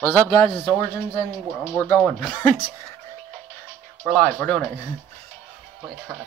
What's up, guys? It's Origins, and we're, we're going. we're live. We're doing it. oh my gosh.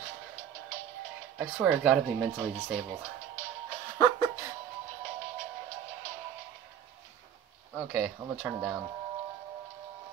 I swear I've got to be mentally disabled. okay, I'm gonna turn it down.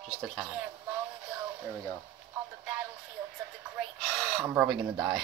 Just a tad. There we go. I'm probably gonna die.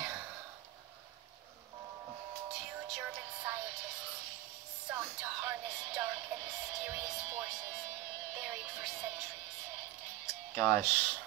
Gosh.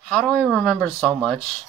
How do I remember so much?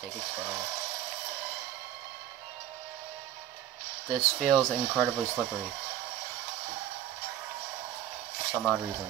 Take it slow. This feels incredibly slippery. For some odd reason.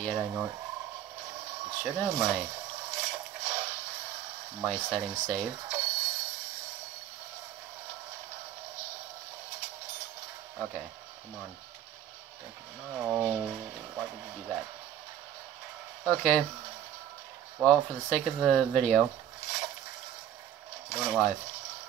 But yet I know it. Should have my my settings saved. Okay, come on. No, why would you do that? Okay. Well, for the sake of the video, I'm doing it live.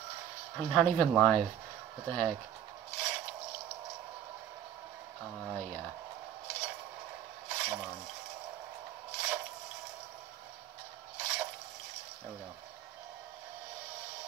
I'm not even live. What the heck? Uh, yeah. Come on. There we go.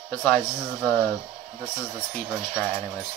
Besides, this is the this is the speedrun strat, anyways.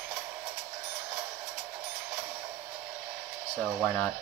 So why not?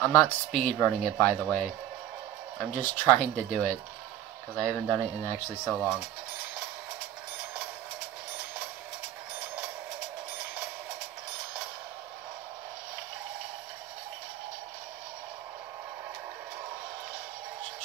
I'm not speedrunning it, by the way. I'm just trying to do it because I haven't done it in actually so long.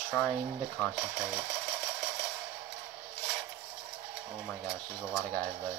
Trying to concentrate. Oh my gosh, there's a lot of guys there.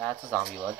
That's a zombie blood.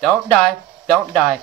Don't die. Don't die.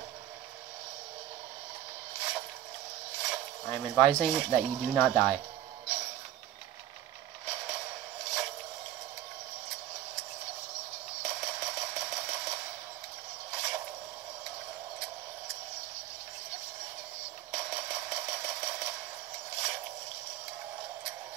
I am advising that you do not die.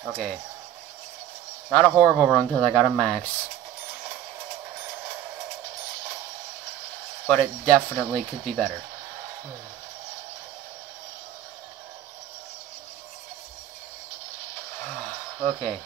Okay. Not a horrible run because I got a max. But it definitely could be better. okay.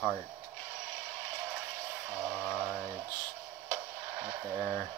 Part. Fudge. Right there.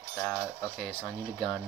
Get that. Okay, so I need a gun.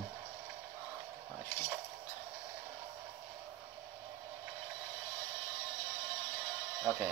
Oh, okay.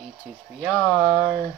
E E23R.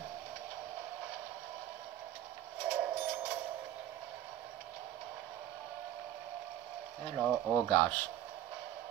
Hello. Oh gosh.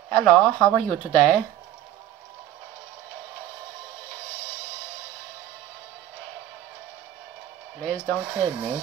Hello, how are you today? Please don't kill me.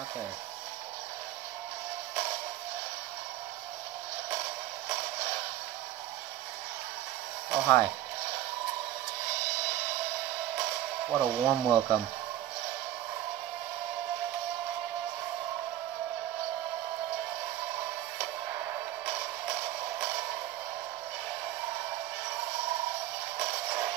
Okay. Oh, hi. What a warm welcome.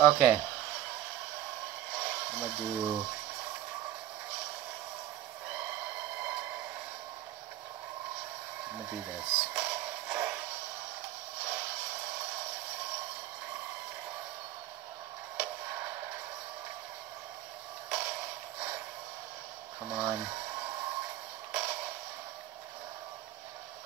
Okay. I'm gonna do. I'm gonna do this. Come on.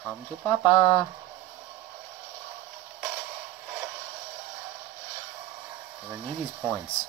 Come to Papa. I need these points.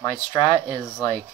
My strat is like...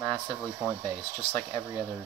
Massively point-based, just like every other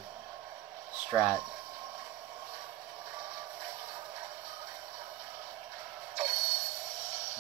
strat.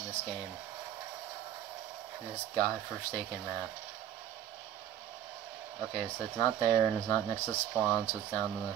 In this game. In this godforsaken map. Okay, so it's not there, and it's not next to spawn, so it's down in the,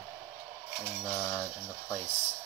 in the, in the place.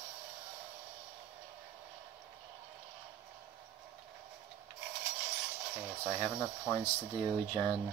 Okay, so I have enough points to do gen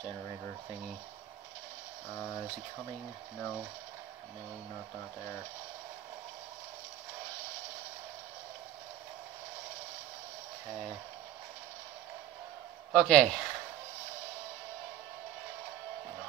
generator thingy. Uh, is he coming? No. No, not, not there. Okay. Okay. No,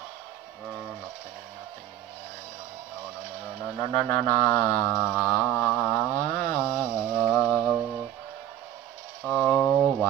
oh, nothing, nothing. No, no, no, no, no, no, no, no.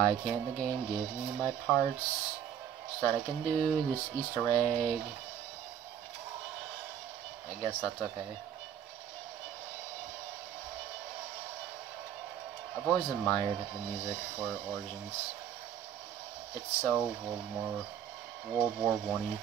Why can't the game give me my parts so that I can do this Easter egg? I guess that's okay. I've always admired the music for Origins. It's so World War World War One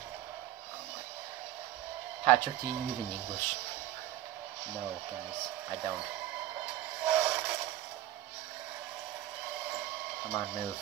Patrick, do you even English? No, guys, I don't. Come on, move.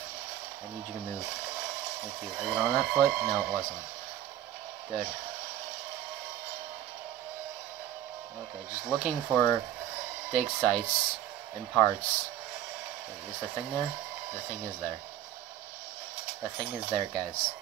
I need you to move. Thank you. Was it on that foot? No, it wasn't. Good. Okay, just looking for dig sites and parts. Wait, is the thing there? The thing is there. The thing is there, guys.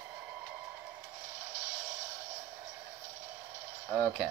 Okay.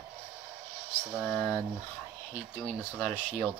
So then, I hate doing this without a shield.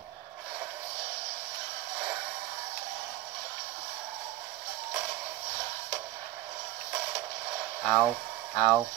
Ow. Ow.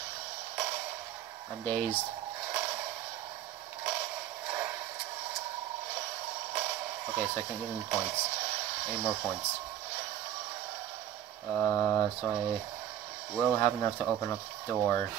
I'm dazed. Okay, so I can't get any points. Any more points. Uh, so I will have enough to open up the door.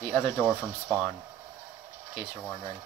The other door from spawn. In case you're wondering.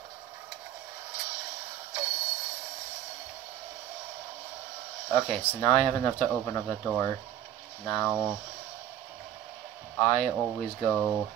Okay, so now I have enough to open up the door. Now, I always go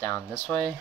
down this way.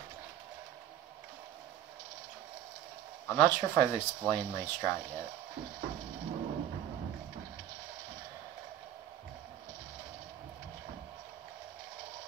I'm not sure if I've explained my strat yet.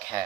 Okay.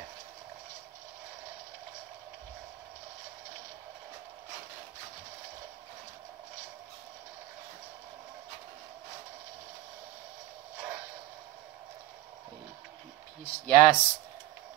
Piece. Yes!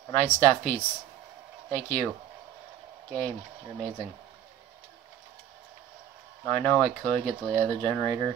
An ice staff piece. Thank you. Game, you're amazing. Now I know I could get the other generator,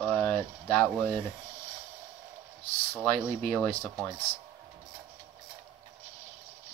but that would slightly be a waste of points.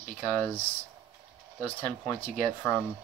Because those 10 points you get from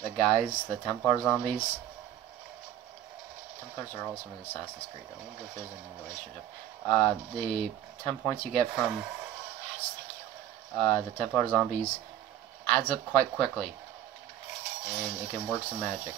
the guys, the Templar zombies, Templars are also in Assassin's Creed. I wonder if there's. Uh, the 10 points you get from. Uh, the Templar zombies adds up quite quickly. And it can work some magic.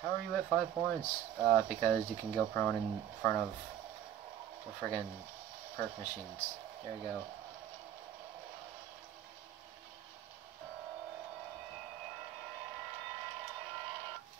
How are you at 5 points? Uh, because you can go prone in front of the friggin' perk machines. There you go.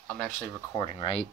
I'm actually recording, right?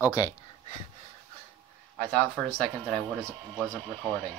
Okay. I thought for a second that I wasn't recording,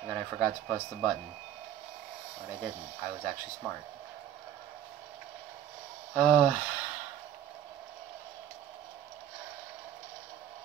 and then I forgot to press the button. But I didn't. I was actually smart. Uh.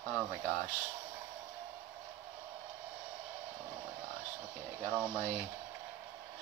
Oh my gosh. Oh my gosh. Okay, I got all my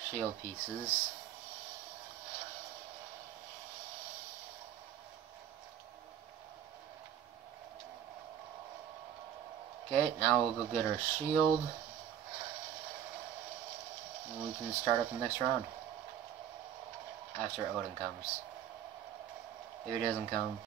shield pieces. Okay, now we'll go get our shield. And we can start up the next round. After Odin comes. If he doesn't come,